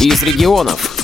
из регионов.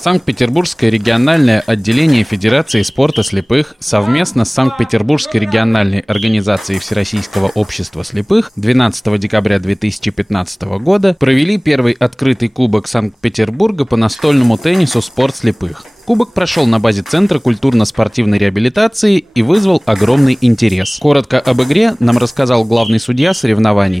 Санкт-Петербургское региональное отделение Федерации спорта слепых совместно с Санкт-Петербургской региональной организацией Всероссийского общества слепых 12 декабря 2015 года провели первый открытый кубок Санкт-Петербурга по настольному теннису «Спорт слепых». Кубок прошел на базе Центра культурно-спортивной реабилитации и вызвал огромный интерес. Коротко об игре нам рассказал главный судья соревнований,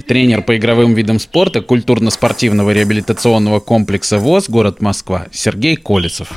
тренер по игровым видам спорта культурно-спортивного реабилитационного комплекса ВОЗ город Москва Сергей Колесов.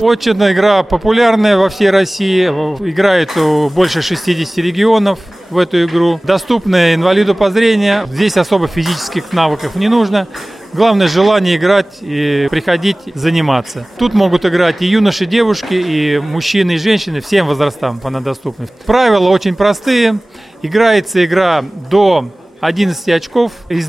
Очень игра популярная во всей России. Играет больше 60 регионов в эту игру. Доступная инвалиду по зрению. Здесь особо физических навыков не нужно. Главное желание играть и приходить заниматься. Тут могут играть и юноши, и девушки, и мужчины, и женщины, всем возрастам она доступна. Правила очень простые. Играется игра до 11 очков из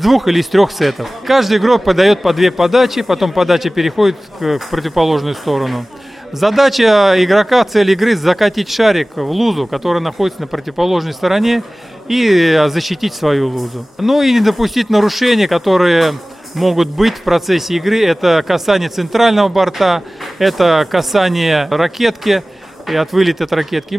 двух или из трех сетов. Каждый игрок подает по две подачи, потом подача переходит к, противоположную сторону. Задача игрока, цель игры – закатить шарик в лузу, которая находится на противоположной стороне, и защитить свою лузу. Ну и не допустить нарушений, которые могут быть в процессе игры. Это касание центрального борта, это касание ракетки и от вылета от ракетки. И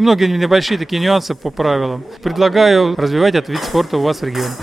многие небольшие такие нюансы по правилам. Предлагаю развивать этот вид спорта у вас в регионе.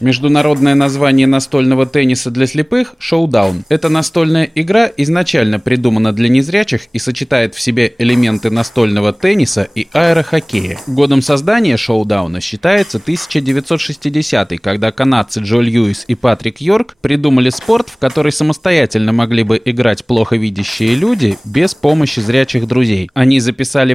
Международное название настольного тенниса для слепых – шоудаун. Эта настольная игра изначально придумана для незрячих и сочетает в себе элементы настольного тенниса и аэрохоккея. Годом создания шоудауна считается 1960 когда канадцы Джо Льюис и Патрик Йорк придумали спорт, в который самостоятельно могли бы играть плохо видящие люди без помощи зрячих друзей. Они записали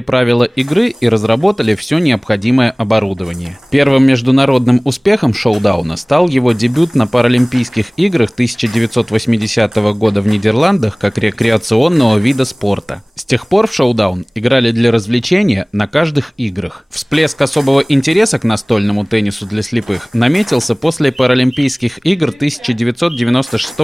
правила игры и разработали все необходимое оборудование. Первым международным успехом шоудауна Шоудауна стал его дебют на Паралимпийских играх 1980 года в Нидерландах как рекреационного вида спорта. С тех пор в Шоудаун играли для развлечения на каждых играх. Всплеск особого интереса к настольному теннису для слепых наметился после Паралимпийских игр 1996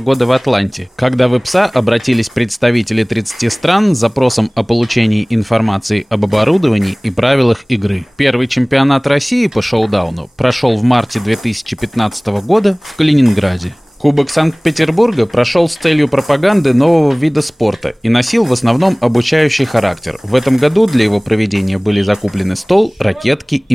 года в Атланте, когда в ИПСА обратились представители 30 стран с запросом о получении информации об оборудовании и правилах игры. Первый чемпионат России по шоудауну прошел в марте 2015 2015 года в Калининграде. Кубок Санкт-Петербурга прошел с целью пропаганды нового вида спорта и носил в основном обучающий характер. В этом году для его проведения были закуплены стол, ракетки и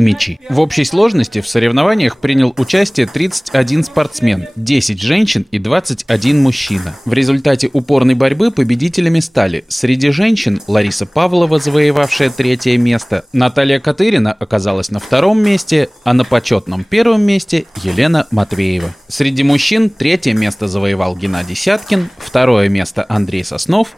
мячи. В общей сложности в соревнованиях принял участие 31 спортсмен, 10 женщин и 21 мужчина. В результате упорной борьбы победителями стали среди женщин Лариса Павлова, завоевавшая третье место, Наталья Катырина оказалась на втором месте, а на почетном первом месте Елена Матвеева. Среди мужчин третье Третье место завоевал Геннадий Сяткин, второе место Андрей Соснов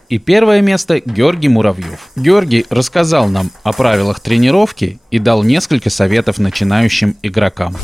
и первое место Георгий Муравьев. Георгий рассказал нам о правилах тренировки и дал несколько советов начинающим игрокам.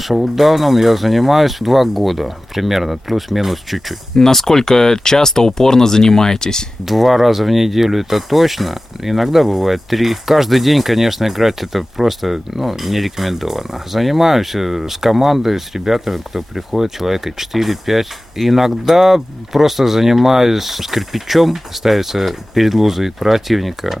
Шоудауном я занимаюсь два года примерно, плюс-минус чуть-чуть. Насколько часто, упорно занимаетесь? Два раза в неделю это точно, иногда бывает три. Каждый день, конечно, играть это просто ну, не рекомендовано. Занимаюсь с командой, с ребятами, кто приходит, человека 4-5. Иногда просто занимаюсь с кирпичом, ставится перед лузой противника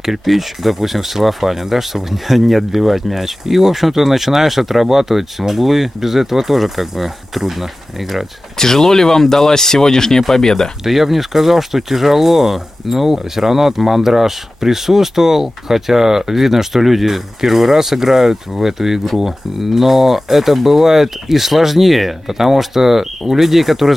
кирпич, допустим, в целлофане, да, чтобы не отбивать мяч. И, в общем-то, начинаешь отрабатывать углы. Без этого тоже как бы трудно играть. Тяжело ли вам далась сегодняшняя победа? Да я бы не сказал, что тяжело. Ну, все равно мандраж присутствовал, хотя видно, что люди первый раз играют в эту игру. Но это бывает и сложнее, потому что у людей, которые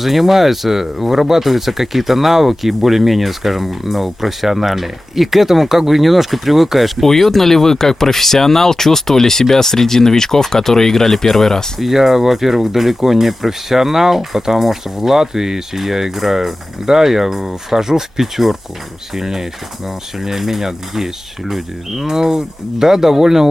занимаются, вырабатываются какие-то навыки, более-менее, скажем, ну, профессиональные. И к этому как бы немножко привыкаешь. Уютно ли вы, как профессионал, чувствовали себя среди новичков, которые играли первый раз? Я, во-первых, далеко не профессионал, потому что в Латвии, если я играю, да, я вхожу в пятерку сильнейших, но сильнее меня есть люди. Ну, да, довольно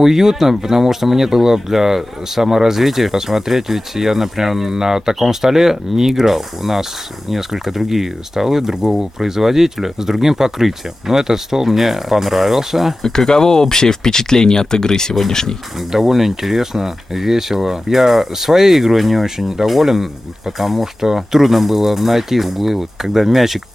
уютно, потому что мне было для саморазвития посмотреть, ведь я, например, на таком столе не играл. У нас несколько другие столы другого производителя с другим покрытием. Но этот стол мне понравился. Каково общее впечатление от игры сегодняшней? Довольно интересно, весело. Я своей игрой не очень доволен, потому что трудно было найти углы. Вот, когда мячик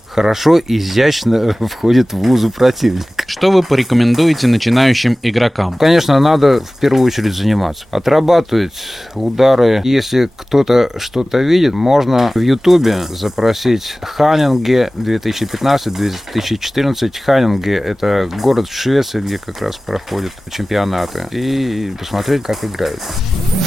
хорошо, изящно входит в лузу противника. Что вы порекомендуете начинающим игрокам? Конечно, надо в первую очередь заниматься. Отрабатывать удары. Если кто-то что-то видит, можно в Ютубе запросить Ханнинге 2015-2014. Ханнинге – это город в Швеции, где как раз проходят чемпионаты. И посмотреть, как играют.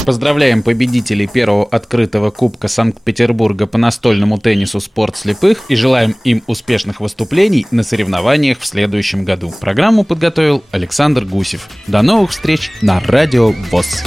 Поздравляем победителей первого открытого Кубка Санкт-Петербурга по настольному теннису «Спорт слепых» и желаем им успешных выступлений на соревнованиях в следующем году. Программу подготовил Александр Гусев. До новых встреч на Радио ВОЗ.